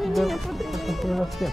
Да, это расцвет.